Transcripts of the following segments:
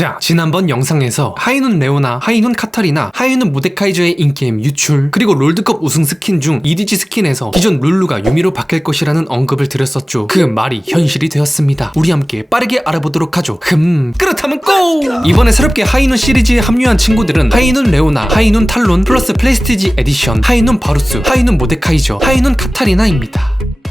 자, 지난번 영상에서 하이눈 레오나, 하이눈 카타리나, 하이눈 모데카이저의 인게임 유출, 그리고 롤드컵 우승 스킨 중 EDG 스킨에서 기존 룰루가 유미로 바뀔 것이라는 언급을 드렸었죠. 그 말이 현실이 되었습니다. 우리 함께 빠르게 알아보도록 하죠. 흠, 그렇다면 고! 이번에 새롭게 하이눈 시리즈에 합류한 친구들은 하이눈 레오나, 하이눈 탈론, 플러스 플레스티지 에디션, 하이눈 바루스, 하이눈 모데카이저, 하이눈 카타리나입니다.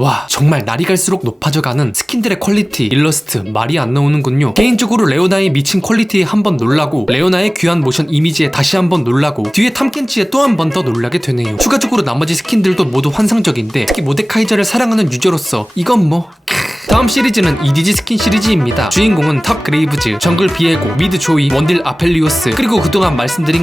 와 정말 날이 갈수록 높아져가는 스킨들의 퀄리티 일러스트 말이 안 나오는군요 개인적으로 레오나의 미친 퀄리티에 한 번 놀라고 레오나의 귀한 모션 이미지에 다시 한 번 놀라고 뒤에 탐켄치에 또 한 번 더 놀라게 되네요 추가적으로 나머지 스킨들도 모두 환상적인데 특히 모데카이저를 사랑하는 유저로서 이건 뭐 크. 다음 시리즈는 EDG 스킨 시리즈입니다. 주인공은 탑 그레이브즈, 정글 비에고, 미드 조이, 원딜 아펠리오스, 그리고 그동안 말씀드린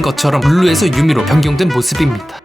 것처럼 룰루에서 유미로 변경된 모습입니다.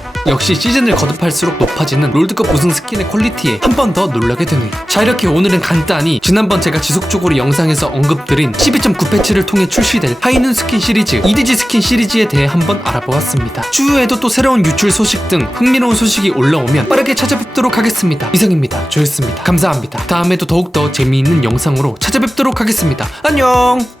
역시 시즌을 거듭할수록 높아지는 롤드컵 우승 스킨의 퀄리티에 한 번 더 놀라게 되네요. 자 이렇게 오늘은 간단히 지난번 제가 지속적으로 영상에서 언급드린 12.9 패치를 통해 출시될 하이눈 스킨 시리즈, EDG 스킨 시리즈에 대해 한번 알아보았습니다. 추후에도 또 새로운 유출 소식 등 흥미로운 소식이 올라오면 빠르게 찾아뵙도록 하겠습니다. 이상입니다. 조였습니다. 감사합니다. 다음에도 더욱더 재미있는 영상으로 찾아뵙도록 하겠습니다. 안녕!